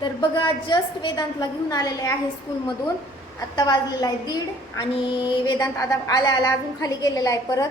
तर बघा जस्ट वेदांतला घेऊन आलेले आहे स्कूलमधून आत्ता वाजलेला आहे दीड आणि वेदांत आता आल्या आल्या अजून खाली गेलेला आहे परत.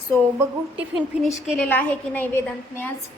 सो बघू टिफिन फिनिश केलेला आहे की नाही वेदांतने आज?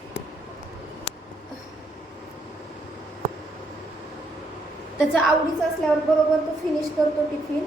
त्याचा आवडीच असल्यावर बरोबर तो फिनिश करतो टिफिन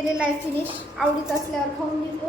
केलेला आहे फिनिश आवडीचं असल्यावर खाऊन घेतो.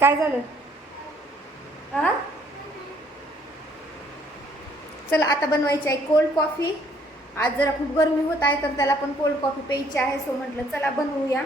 काय झालं? चला आता बनवायची आहे कोल्ड कॉफी आज जरा खूप गरमी होत आहे तर त्याला पण कोल्ड कॉफी प्यायची आहे सो म्हटलं चला बनवूया.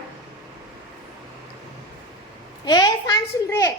ए सांगशील रे!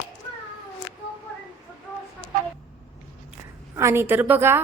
आणि तर बघा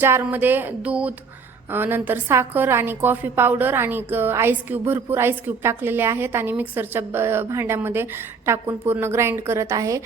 जारमध्ये दूध नंतर साखर आणि कॉफी पावडर आणि क- आईस क्यूब भरपूर आईस क्यूब टाकलेले आहेत आणि मिक्सरच्या ब- भांड्यामध्ये टाकून पूर्ण ग्राइंड करत आहे.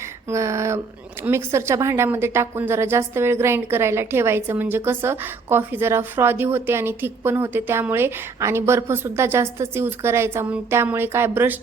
मिक्सरच्या भांड्यामध्ये टाकून जरा जास्त वेळ ग्राइंड करायला ठेवायचं. म्हणजे कसं कॉफी जरा फ्रॉदी होते आणि थिक पण होते त्यामुळे आणि बर्फसुद्धा जास्तच यूज करायचा. म्हणजे त्यामुळे काय ब्रश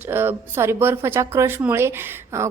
सॉरी बर्फच्या क्रशमुळे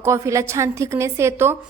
कॉफीला छान थिकनेस येतो.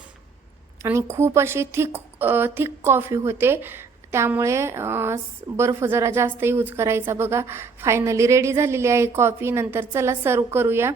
आणि खूप अशी थिक थिक कॉफी होते. त्यामुळे बर्फ जरा जास्त यूज करायचा बघा फायनली रेडी झालेली आहे कॉफी नंतर चला सर्व करूया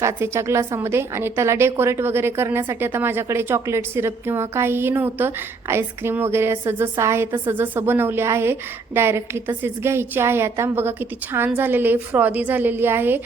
काचेच्या ग्लासामध्ये. आणि त्याला डेकोरेट वगैरे करण्यासाठी आता माझ्याकडे चॉकलेट सिरप किंवा काहीही नव्हतं. आईस्क्रीम वगैरे असं जसं आहे तसं जसं बनवले आहे. डायरेक्टली तसेच घ्यायची आहे आता. बघा किती छान झालेले आहे. फ्रॉदी झालेली आहे.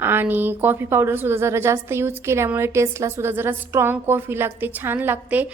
आणि कॉफी पावडरसुद्धा जरा जास्त यूज केल्यामुळे टेस्टलासुद्धा जरा स्ट्रॉंग कॉफी लागते छान लागते.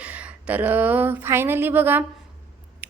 तर फायनली बघा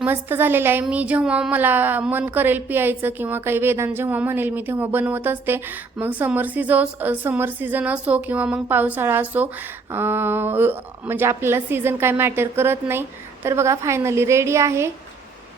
मस्त झालेलं आहे. मी जेव्हा मला मन करेल पियायचं किंवा काही वेदांत जेव्हा म्हणेल मी तेव्हा बनवत असते. मग समर सीझन समर सीझन असो किंवा मग पावसाळा असो म्हणजे आपल्याला सीझन काय मॅटर करत नाही. तर बघा फायनली रेडी आहे.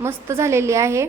मस्त झालेली आहे.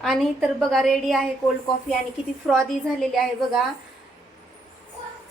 आणि तर बघा रेडी आहे कोल्ड कॉफी आणि किती फ्रॉदी झालेली आहे बघा.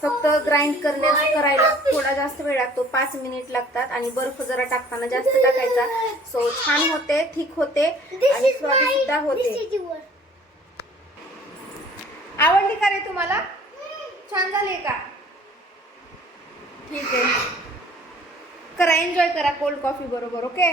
फक्त ग्राइंड करण्यास करायला थोडा जास्त वेळ लागतो. पाच मिनिट लागतात आणि बर्फ जरा टाकताना जास्त टाकायचा. सो छान होते थिक होते आणि सुद्धा होते. आवडली का रे तुम्हाला? छान झाले का? ठीक आहे. करा एन्जॉय करा कोल्ड कॉफी बरोबर ओके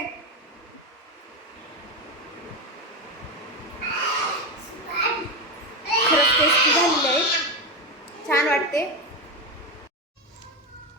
खरंच टेस्टी झालेली आहे छान वाटते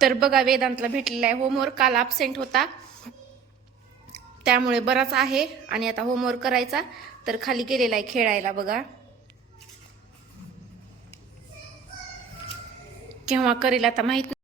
तर बघा वेदांतला भेटलेला आहे. होमवर्क काल अबसेंट होता. त्यामुळे बराच आहे. आणि आता होमवर्क करायचा. तर खाली गेलेला आहे खेळायला बघा. केव्हा करेल आता माहीत नाही.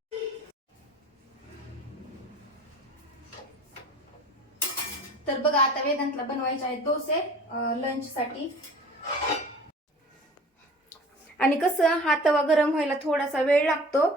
तर बघा आता वेदांतला बनवायचे आहेत डोसे लंच साठी आणि कसं हा तवा गरम व्हायला थोडासा वेळ लागतो.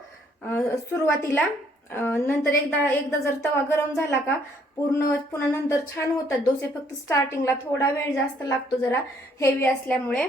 सुरुवातीला नंतर एकदा एकदा जर तवा गरम झाला का पूर्ण पुन्हा नंतर छान होतात डोसे फक्त स्टार्टिंगला थोडा वेळ जास्त लागतो जरा हेवी असल्यामुळे.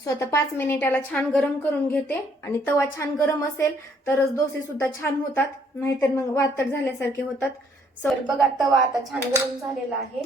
स्वतः पाच मिनिटाला छान गरम करून घेते आणि तवा छान गरम असेल तरच डोसे सुद्धा छान होतात नाहीतर मग वातड झाल्यासारखे होतात. सर बघा तवा आता छान गरम झालेला आहे.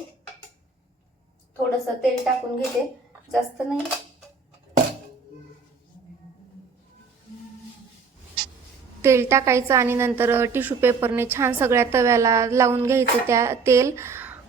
थोडस तेल टाकून घेते जास्त नाही. तेल टाकायचं आणि नंतर टिश्यू पेपरने छान सगळ्या तव्याला लावून घ्यायचं त्या तेल.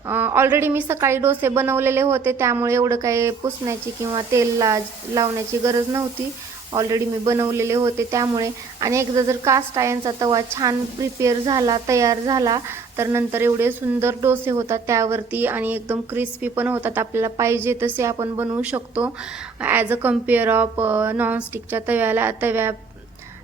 ऑलरेडी मी सकाळी डोसे बनवलेले होते त्यामुळे एवढं काही पुसण्याची किंवा तेल ला लावण्याची गरज नव्हती. ऑलरेडी मी बनवलेले होते त्यामुळे. आणि एकदा जर कास्ट आयनचा तवा छान प्रिपेअर झाला तयार झाला तर नंतर एवढे सुंदर डोसे होतात त्यावरती आणि एकदम क्रिस्पी पण होतात. आपल्याला पाहिजे तसे आपण बनवू शकतो. ॲज अ कंपेअर ऑफ नॉनस्टिकच्या तव्याला तव्या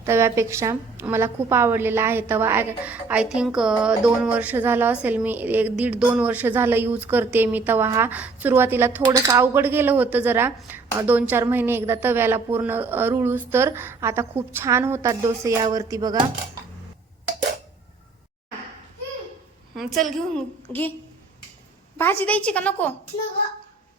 तव्यापेक्षा मला खूप आवडलेला आहे. तवा आय आय थिंक दोन वर्ष झालं असेल मी एक दीड दोन वर्ष झालं यूज करते मी तवा हा. सुरुवातीला थोडंसं अवघड गेलं होतं जरा. दोन चार महिने एकदा तव्याला पूर्ण रुळूस तर आता खूप छान होतात डोसे यावरती बघा. हं, चल घेऊन घे. भाजी द्यायची का नको?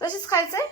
तशीच खायचंय?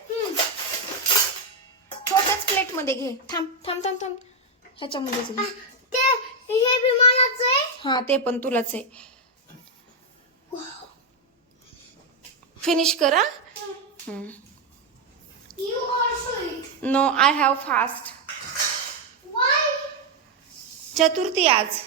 छोट्याच प्लेटमध्ये घे. थांब थांब थांब थांब. ह्याच्यामध्येच घे ते हे बी मलाच आहे? हा ते पण तुलाच आहे. फिनिश करा you also eat no I have fast चतुर्थी आज.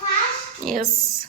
Fast. Yes.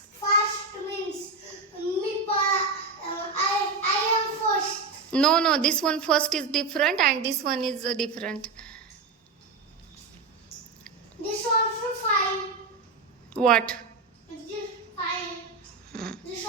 No no this one first is different and this one is different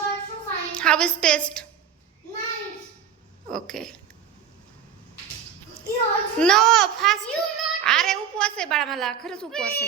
also fine. How is taste Nice. also. No fast अरे उपवास आहे बाळा मला. खरंच उपवास आहे.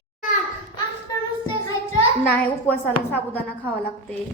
नाही उपवासाला साबुदाणा खावा लागते.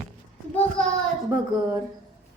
बगर.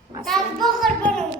असं. बगर बनव.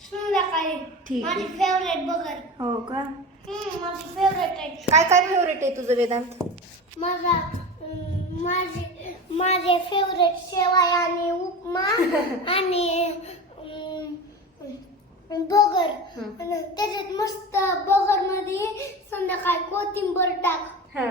संध्याकाळी. ठीक. माझी फेवरेट बगर. हो का? माझी फेवरेट आहे. काय काय फेवरेट आहे तुझं वेदांत? माझा माझे माझे फेवरेट शेवाय आणि उपमा आणि बगर. आणि त्याच्यात मस्त बगरमध्ये संध्याकाळी कोथिंबर टाक. हा.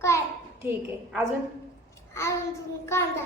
काय? ठीक आहे. अजून? अजून कांदा.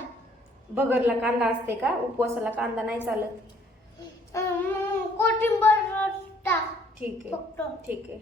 भगरला कांदा असते का? उपवासाला कांदा नाही चालत? कोथिंबर टाक ठीक आहे. फक्त. ठीक आहे.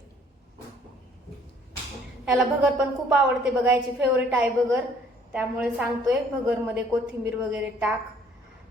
याला भगर पण खूप आवडते बघायची. फेवरेट आहे भगर. त्यामुळे सांगतोय भगरमध्ये कोथिंबीर वगैरे टाक.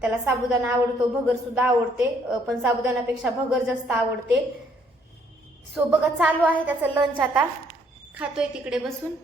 त्याला साबुदाणा आवडतो भगर सुद्धा आवडते. पण साबुदाण्यापेक्षा भगर जास्त आवडते. सो बघा चालू आहे त्याचं लंच आता. खातोय तिकडे बसून.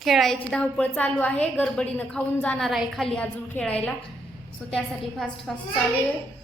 खेळायची धावपळ चालू आहे. गडबडीनं खाऊन जाणार आहे खाली अजून खेळायला. सो त्यासाठी फास्ट फास्ट चालू आहे.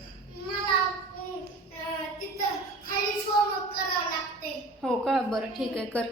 हो का? बरं ठीक आहे कर.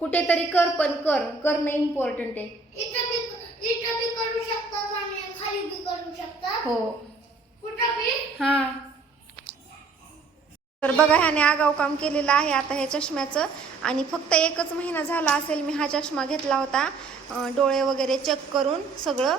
कुठेतरी कर पण कर. करणं इम्पॉर्टंट आहे. इथं बी इथं बी करू शकतात आणि खाली बी करू शकतात. हो. कुठं बी? हा. तर बघा ह्याने आगाव काम केलेलं आहे आता हे चष्म्याचं. आणि फक्त एकच महिना झाला असेल मी हा चष्मा घेतला होता. अं, डोळे वगैरे चेक करून सगळं.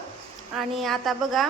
आणि आता बघा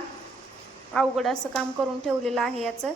अवघड असं काम करून ठेवलेलं आहे याचं.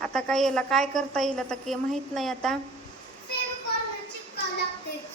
आता काय याला काय करता येईल आता काही माहीत नाही आता सेव करून चिपकावं लागते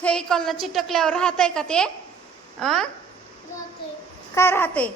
फेविकॉलनं चिटकल्यावर राहत आहे का ते? काय राहते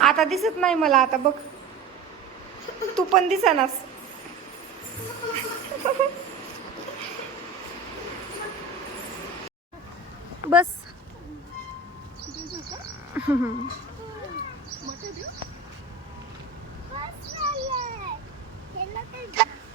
आता दिसत नाही मला आता बघ. तू पण दिसनास. बस.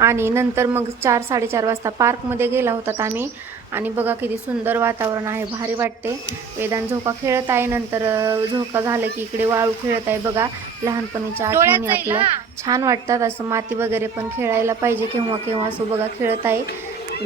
आणि नंतर मग चार साडेचार वाजता पार्कमध्ये गेला होतात आम्ही. आणि बघा किती सुंदर वातावरण आहे भारी वाटते. वेदांत झोका खेळत आहे नंतर झोका झालं की इकडे वाळू खेळत आहे बघा. लहानपणीच्या आठवणी आपल्या. छान वाटतात असं माती वगैरे पण खेळायला पाहिजे केव्हा केव्हा असं बघा खेळत आहे.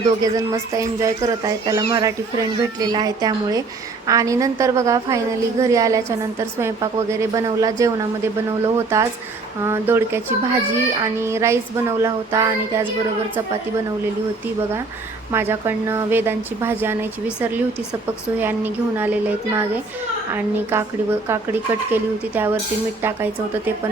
दोघेजण मस्त एन्जॉय करत आहेत. त्याला मराठी फ्रेंड भेटलेला आहे त्यामुळे. आणि नंतर बघा फायनली घरी आल्याच्यानंतर स्वयंपाक वगैरे बनवला. जेवणामध्ये बनवलं होताच आज. दोडक्याची भाजी आणि राईस बनवला होता आणि त्याचबरोबर चपाती बनवलेली होती बघा. माझ्याकडनं वेदांची भाजी आणायची विसरली होती. सपक सोहे यांनी घेऊन आलेले आहेत मागे. आणि काकडी व काकडी कट केली होती. त्यावरती मीठ टाकायचं होतं. ते पण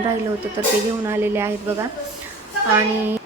राहिलं होतं तर ते घेऊन आलेले आहेत बघा. आणि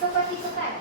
चपातीचं काय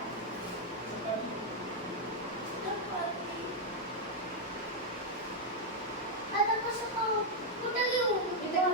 आता कसं खाऊ? कुठं घेऊ? इथे ठेव.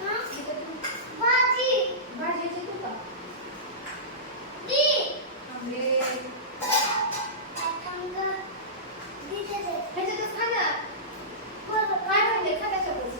हा? इथे ठेव. भाजी भाजीची तू का दी. आंबे आपण ग- दी त्याच्यात. ह्याच्यातच खा ना बरं, काय म्हणते खा त्याच्यातच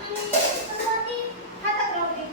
आणि चपाती. हातात राहू दे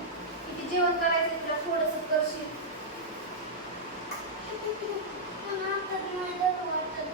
किती जेवण करायचं तुला थोडंसं करशील पण आता नाही बरं वाटत.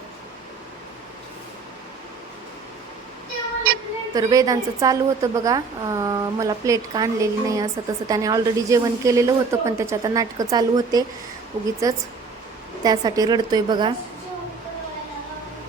तेव्हा प्लेट तर वेदांचं चालू होतं बघा. मला प्लेट का आणलेली नाही असं तसं त्याने ऑलरेडी जेवण केलेलं होतं पण त्याच्या आता नाटकं चालू होते. उगीच त्यासाठी रडतोय बघा जेवण करायला लावलं.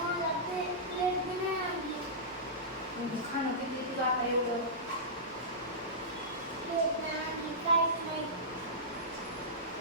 मला प्लेट प्लेट बी नाही आणली. प्लेट नाही आणली, काहीच नाही.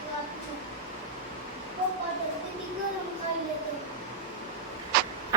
वाटतं. पप्पा तर किती गरम खाल्ले तर.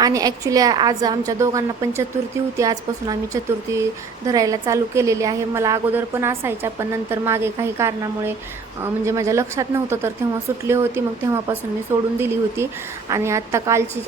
आणि ॲक्च्युली आज आमच्या दोघांना पण चतुर्थी होती. आजपासून आम्ही चतुर्थी धरायला चालू केलेली आहे. मला अगोदर पण असायच्या पण नंतर मागे काही कारणामुळे म्हणजे माझ्या लक्षात नव्हतं. तर तेव्हा सुटली होती मग तेव्हापासून मी सोडून दिली होती. आणि आत्ता कालची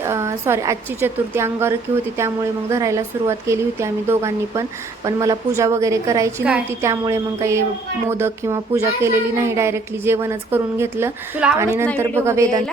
सॉरी आजची चतुर्थी अंगारकी होती. त्यामुळे मग धरायला सुरुवात केली होती आम्ही दोघांनी पण. पण मला पूजा वगैरे करायची नव्हती. त्यामुळे मग काही मोदक किंवा पूजा केलेली नाही. डायरेक्टली जेवणच करून घेतलं. आणि नंतर बघा यायला?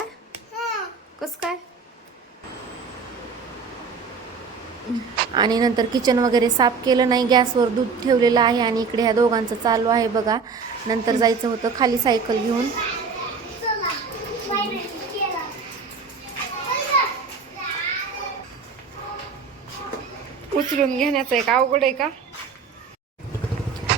कस काय? आणि नंतर किचन वगैरे साफ केलं नाही गॅसवर दूध ठेवलेलं आहे आणि इकडे ह्या दोघांचं चालू आहे बघा. नंतर जायचं होतं खाली सायकल घेऊन. उचलून घेण्याचं एक अवघड आहे का?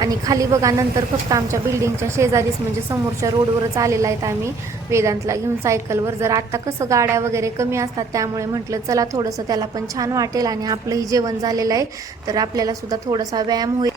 आणि खाली बघा नंतर फक्त आमच्या बिल्डिंगच्या शेजारीच म्हणजे समोरच्या रोडवरच आलेला आहेत आम्ही. वेदांतला घेऊन सायकलवर जर आत्ता कसं गाड्या वगैरे कमी असतात त्यामुळे म्हटलं चला थोडंसं त्याला पण छान वाटेल आणि आपलंही जेवण झालेलं आहे तर आपल्याला सुद्धा थोडासा व्यायाम होईल.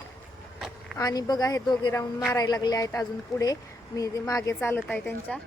आणि बघा हे दोघे राऊंड मारायला लागले आहेत अजून पुढे. मी ते मागे चालत आहे त्यांच्या.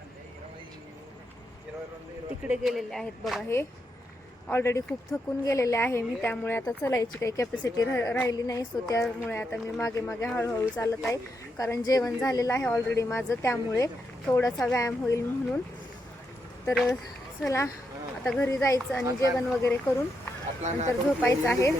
तिकडे गेलेले आहेत बघा हे. ऑलरेडी खूप थकून गेलेले आहे मी त्यामुळे आता चलायची काही कॅपॅसिटी राहिली नाही सो त्यामुळे आता मी मागे मागे हळूहळू चालत आहे. कारण जेवण झालेलं आहे ऑलरेडी माझं त्यामुळे थोडासा व्यायाम होईल म्हणून. तर चला आता घरी जायचं आणि जेवण वगैरे करून नंतर झोपायचं आहे.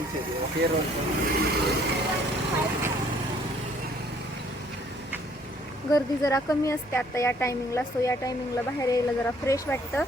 गर्दी जरा कमी असते आता या टायमिंगला सो या टायमिंगला बाहेर यायला जरा फ्रेश वाटतं.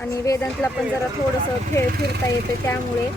आणि वेदांतला पण जरा थोडंसं खेळ फिरता येतं त्यामुळे.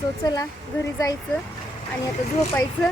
सो चला घरी जायचं आणि आता झोपायचं.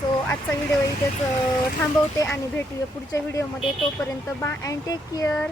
सो आजचा व्हिडिओ इथेच थांबवते आणि भेटूया पुढच्या व्हिडिओमध्ये तोपर्यंत बा अँड टेक केअर